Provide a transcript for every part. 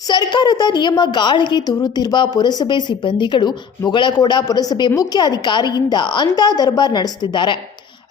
ಸರ್ಕಾರದ ನಿಯಮ ಗಾಳಿಗೆ ತೂರುತ್ತಿರುವ ಪುರಸಭೆ ಸಿಬ್ಬಂದಿಗಳು ಮುಗಳಕೋಡ ಪುರಸಭೆ ಮುಖ್ಯ ಅಧಿಕಾರಿಯಿಂದ ಅಂತಾ ದರ್ಬಾರ್ ನಡೆಸುತ್ತಿದ್ದಾರೆ.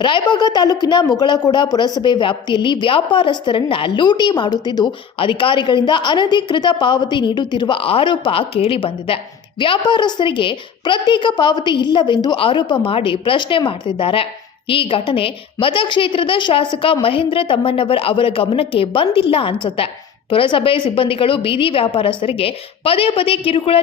ರಾಯಬಾಗ ತಾಲೂಕಿನ ಮುಗಳಕೋಡ ಪುರಸಭೆ ವ್ಯಾಪ್ತಿಯಲ್ಲಿ ವ್ಯಾಪಾರಸ್ಥರನ್ನ ಲೂಟಿ ಮಾಡುತ್ತಿದ್ದು, ಅಧಿಕಾರಿಗಳಿಂದ ಅನಧಿಕೃತ ಪಾವತಿ ನೀಡುತ್ತಿರುವ ಆರೋಪ ಕೇಳಿ ಬಂದಿದೆ. ವ್ಯಾಪಾರಸ್ಥರಿಗೆ ಪ್ರತ್ಯೇಕ ಪಾವತಿ ಇಲ್ಲವೆಂದು ಆರೋಪ ಮಾಡಿ ಪ್ರಶ್ನೆ ಮಾಡ್ತಿದ್ದಾರೆ. ಈ ಘಟನೆ ಮತಕ್ಷೇತ್ರದ ಶಾಸಕ ಮಹೇಂದ್ರ ತಮ್ಮಣ್ಣವರ್ ಅವರ ಗಮನಕ್ಕೆ ಬಂದಿಲ್ಲ ಅನ್ಸುತ್ತೆ. ಪುರಸಭೆ ಸಿಬ್ಬಂದಿಗಳು ಬೀದಿ ವ್ಯಾಪಾರಸ್ಥರಿಗೆ ಪದೇ ಪದೇ ಕಿರುಕುಳ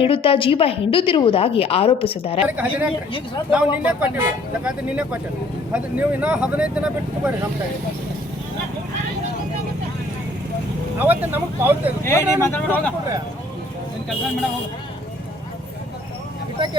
ನೀಡುತ್ತಾ ಜೀವ ಹಿಂಡುತ್ತಿರುವುದಾಗಿ ಆರೋಪಿಸಿದ್ದಾರೆ. ನಾವು ನಿನ್ನೆ ಕೊಟ್ಟಿಲ್ಲ. ಯಾಕಂದ್ರೆ ನಿನ್ನೆ ಕೊಟ್ಟಿಲ್ಲ. ಅದು ನೀವು ಇನ್ನೂ ಹದಿನೈದು ದಿನ ಬಿಟ್ಟು ಬರ್ರಿ ನಮ್ಮ ಕೈ ಅವತ್ತು ನಮಗೆ ಪಾವತಿ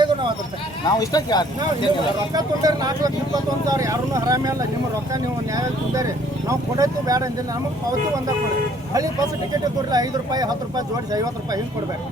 ಇದು ನಾವು ಅದ್ರ ನಾವು ಇಷ್ಟಕ್ಕೆ ನಾವು ನೀವು ರೊಕ್ಕ ತುಂಬೇರಿ ನಾಲ್ಕು ಲಕ್ಷ ಇಪ್ಪತ್ತೊಂದು ಸಾವಿರ ಯಾರೂ ಹರಾಮಿ ಅಲ್ಲ ನಿಮ್ಮ ರೊಕ್ಕ ನೀವು ನ್ಯಾಯ ತುಂಬೇರಿ ನಾವು ಕೊಡೋದು ಬೇಡ ಅಂದಿಲ್ಲ ನಮಗೆ ಪಾವತಿ ಒಂದ ಕೊಡಿ ಹಳ್ಳಿ ಬಸ್ ಟಿಕೆಟ್ ಕೊಡ್ರಿ ಐದು ರೂಪಾಯಿ ಹತ್ತು ರೂಪಾಯಿ ಜೋಡಿಸಿ ಐವತ್ತು ರೂಪಾಯಿ ಹಿಂಗೆ ಕೊಡ್ಬೇಕು.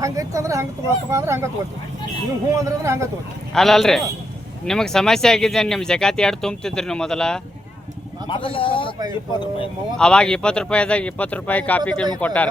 ಹಂಗೆ ಇತ್ತಂದ್ರೆ ಹಂಗೆ ತಗೋ ಅಂದ್ರೆ ಹಂಗೆ ತಗೋತೀವಿ. ನೀವು ಹ್ಞೂ ಅಂದ್ರೆ ಅಂದ್ರೆ ಹಂಗೆ ತಗೋತೀವಿ. ಅಲ್ಲಲ್ರಿ ನಿಮಗೆ ಸಮಸ್ಯೆ ಆಗಿದೆ ನಿಮ್ಮ ಜಗಾತಿ ಎರಡು ತುಂಬ್ತಿದ್ರಿ ನೀವು ಮೊದಲ? ಅವಾಗ ಇಪ್ಪತ್ತು ರೂಪಾಯಿದಾಗ ಇಪ್ಪತ್ತು ರೂಪಾಯಿ ಕಾಪಿ ನಿಮ್ಗೆ ಕೊಟ್ಟಾರ.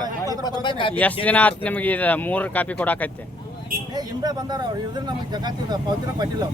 ಎಷ್ಟು ದಿನ ಆಯ್ತು ನಿಮಗೆ ಇದು ಮೂರು ಕಾಪಿ ಕೊಡಾಕತ್ತೆ? ಏ ಹಿಂದೆ ಬಂದಾರ ಅವ್ರು. ಇದ್ರ ನಮಗೆ ಜಗತ್ತಿದ ಪಾವತಿನ ಕೊಟ್ಟಿಲ್ಲ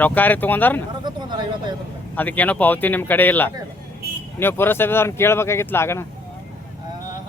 ರೊಕ್ಕ ರೀ ತೊಗೊಂಡಾರ ಹೊರಗೆ ತೊಗೊಂಡಾರ ಐವತ್ತೈದು ರೂಪಾಯಿ. ಅದಕ್ಕೇನೋ ಪಾವತಿ ನಿಮ್ಮ ಕಡೆ ಇಲ್ಲ. ನೀವು ಪುರಸಭೆದವ್ರನ್ನ ಕೇಳ್ಬೇಕಾಗಿತ್ತು ಆಗಣ ಇಲ್ಲ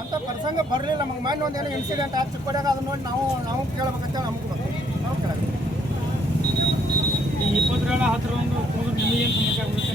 ಅಂತ ಪ್ರಸಂಗ ಬರಲಿಲ್ಲ. ನಮಗೆ ಮೊನ್ನೆ ಒಂದೇನೋ ಇನ್ಸಿಡೆಂಟ್ ಆಗಿ ಚಿಕ್ಕದಾಗ ಅದನ್ನ ನೋಡಿ ನಾವು ನಾವು ಕೇಳ್ಬೇಕಂತ ನಮಗೂ. ನಾವು ಕೇಳೋದು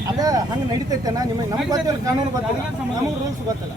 ಅದೇ ಹಂಗೆ ನಡೀತೈತೆ ನಾ ನಿಮಗೆ ನಮ್ಗೆ ಗೊತ್ತಿಲ್ಲ ಕಾನೂನು ಗೊತ್ತಿಲ್ಲ. ನಮಗೆ ರೂಲ್ಸ್ ಗೊತ್ತಿಲ್ಲ.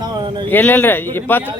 ನಾವು ನಾವು- ಎಲ್ಲಿಲ್ರಿ ಇಪ್ಪತ್ತು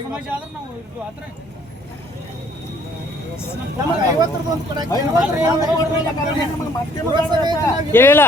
ಇಲ್ಲ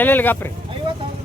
ಎಲ್ಲಿಲ್ಲ ಗಾಪ್ರಿ.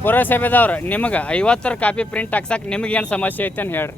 ಪುರಸಭೆದವ್ರು ನಿಮಗೆ ಐವತ್ತರ ಕಾಪಿ ಪ್ರಿಂಟ್ ಹಾಕ್ಸಕ್ಕೆ ನಿಮ್ಗೆ ಏನು ಸಮಸ್ಯೆ ಐತೆ ಅಂತ ಹೇಳ್ರಿ.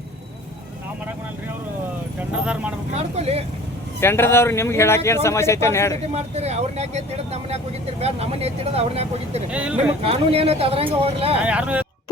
ಟೆಂಡರ್ದವ್ರು ನಿಮ್ಗೆ ಹೇಳಕ್ಕೆ ಏನು ಸಮಸ್ಯೆ ಐತೆ ಅಂತ ಹೇಳ್ರಿ. ಮಾಡ್ತೀರಿ ಅವ್ರನ್ನ ಯಾಕೆ ಎತ್ತಿಡೋದು ನಮ್ಮನ್ನ ಯಾಕೆ ಹೋಗಿತ್ತೀರಿ ಬೇಡ ನಮ್ಮನ್ನ ಎತ್ತಿಡೋದು ಅವ್ರನ್ನ ಯಾಕೆ ಹೋಗಿತ್ತೀರಿ ನಿಮ್ಮ ಕಾನೂನು ಏನೈತೆ ಅದ್ರಂಗ ಹೋಗ್ಲಾ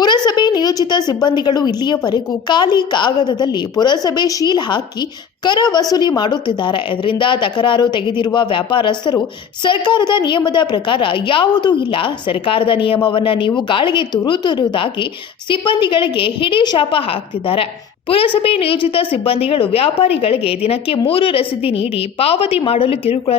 ಪುರಸಭೆ ನಿಯೋಜಿತ ಸಿಬ್ಬಂದಿಗಳು ಇಲ್ಲಿಯವರೆಗೂ ಖಾಲಿ ಕಾಗದದಲ್ಲಿ ಪುರಸಭೆ ಶೀಲ್ ಹಾಕಿ ಕರ ವಸೂಲಿ ಮಾಡುತ್ತಿದ್ದಾರೆ. ಇದರಿಂದ ತಕರಾರು ತೆಗೆದಿರುವ ವ್ಯಾಪಾರಸ್ಥರು ಸರ್ಕಾರದ ನಿಯಮದ ಪ್ರಕಾರ ಯಾವುದೂ ಇಲ್ಲ. ಸರ್ಕಾರದ ನಿಯಮವನ್ನು ನೀವು ಗಾಳಿಗೆ ತುರುತ್ತಿರುವುದಾಗಿ ಸಿಬ್ಬಂದಿಗಳಿಗೆ ಹಿಡಿ ಶಾಪ ಹಾಕ್ತಿದ್ದಾರೆ. ಪುರಸಭೆ ನಿಯೋಜಿತ ಸಿಬ್ಬಂದಿಗಳು ವ್ಯಾಪಾರಿಗಳಿಗೆ ದಿನಕ್ಕೆ ಮೂರು ರಸೀದಿ ನೀಡಿ ಪಾವತಿ ಮಾಡಲು ಕಿರುಕುಳ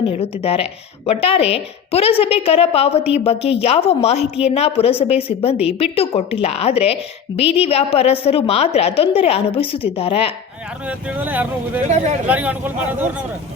ನೀಡುತ್ತಿದ್ದಾರೆ. ಒಟ್ಟಾರೆ ಪುರಸಭೆ ಕರ ಪಾವತಿ ಬಗ್ಗೆ ಯಾವ ಮಾಹಿತಿಯನ್ನ ಪುರಸಭೆ ಸಿಬ್ಬಂದಿ ಬಿಟ್ಟು ಕೊಟ್ಟಿಲ್ಲ. ಆದರೆ ಬೀದಿ ವ್ಯಾಪಾರಸ್ಥರು ಮಾತ್ರ ತೊಂದರೆ ಅನುಭವಿಸುತ್ತಿದ್ದಾರೆ.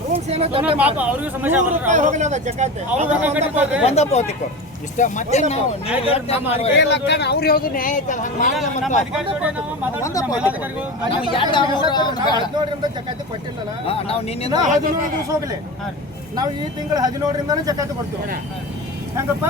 ರೂಲ್ಸ್ ಅದೇ ಮಾಡು. ಮಾಡೋದು ಇಷ್ಟ ಮತ್ತೆ ನಾವು. ಅವ್ರು ನ್ಯಾಯ ಹಂಗ್. ಹದಿನೇಳರಿಂದ ಕೊಟ್ಟಿಲ್ಲಲ್ಲ? ನಿನ್ನಿಂದ ಹದಿನೇಳು ದಿವಸ ಹೋಗ್ಲಿ. ನಾವು ಈ ತಿಂಗಳು ಹದಿನೇಳರಿಂದನೇ ಜಕಾತಿ ಕೊಡ್ತೀವಿ. ಹೆಂಗಪ್ಪ?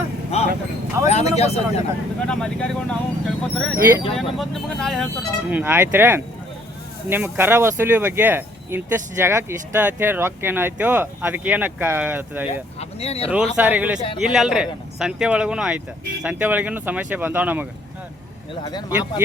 ನಮ್ಮ ಅಧಿಕಾರಿಗಳು ನಾವು ಕೇಳ್ಕೊತಾರೆ. ನಿಮಗೆ ನಾಳೆ ಹೇಳ್ತಾರೆ ನಾವು. ಹ್ಞೂ ಆಯ್ತು ರೀ ನಿಮ್ಮ ಕರ ವಸೂಲಿ ಬಗ್ಗೆ ಇಂತಿಷ್ಟು ಜಾಗಕ್ಕೆ ಇಷ್ಟ ಐತೆ ರೊಕ್ಕ ಏನಾಯ್ತೋ ಅದಕ್ಕೆ ಏನು ಅದನ್ನೇನು ರೂಲ್ಸ್ ಆ ರೆಗ್ಯುಲೇಷನ್ ಇಲ್ಲ ಅಲ್ರಿ ಸಂತೆ ಒಳಗೂ ಆಯ್ತು. ಸಂತೆ ಒಳಗೂ ಸಮಸ್ಯೆ ಬಂದವ ನಮಗೆ.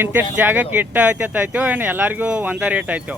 ಇಂತಿಷ್ಟು ಜಾಗಕ್ಕೆ ಇಟ್ಟ ಐತೆ ಆಯ್ತೋ ಏನು ಎಲ್ಲರಿಗೂ ಒಂದೇ ರೇಟ್ ಆಯ್ತೋ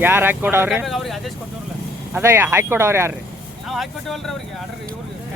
ಯಾರು ಹಾಕಿ ಕೊಟ್ಟಿರಲ್ಲ ಅದ ಹಾಕಿ ಕೊಡವ್ರಿ ಯಾರ್ರಿ?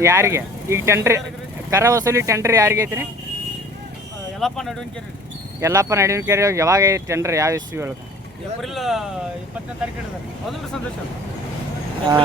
ಯಾರಿಗೆ? ಈಗ ಟೆಂಡ್ರಿ ಕರ ವಸೂಲಿ ಟೆಂಡ್ರಿ ಯಾರಿಗೈತ್ರಿ ಆ, ಯಲ್ಲಪ್ಪ ನಡುವಿನ ಎಲ್ಲಪ್ಪ ನಡುವಿನ ಕೆರೆ ಯಾವಾಗ ಐತಿ ಟೆಂಡ್ರ್ ಯಾವ ಇಸ್ವಿ ಒಳಗೆ? ಏಪ್ರಿಲ್ ಇಪ್ಪತ್ತನೇ ತಾರೀಕು ಹಿಡಿದಾರೆ ಮೊದಲು ಸಂದೇಶ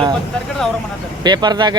ಇಪ್ಪತ್ತನೇ ತಾರೀಕು ಹಿಡಿದು ಅವ್ರ ಮನೆ ಪೇಪರ್ದಾಗ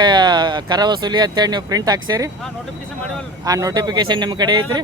ಕರ ವಸೂಲಿ ಅಂತೇಳಿ ನೀವು ಪ್ರಿಂಟ್ ಹಾಕ್ಸಿರಿ. ಹಾಂ ನೋಟಿಫಿಕೇಶನ್ ಮಾಡಿವಲ್ರಿ. ಆ ನೋಟಿಫಿಕೇಶನ್ ನಿಮ್ಮ ಕಡೆ ಐತ್ರಿ?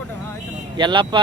ಎಲ್ಲಪ್ಪ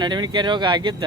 ನಡುವಿನ ಕೆರೆ ಹೋಗಿ ಆಗಿದ್ದ.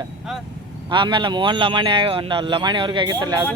ಆಮೇಲೆ ಮೋಹನ್ ಲಮಾಣಿ ಲಮಾಣಿ ಅವ್ರಿಗೆ ಆಗಿತ್ತಲ್ಲ ಅದು?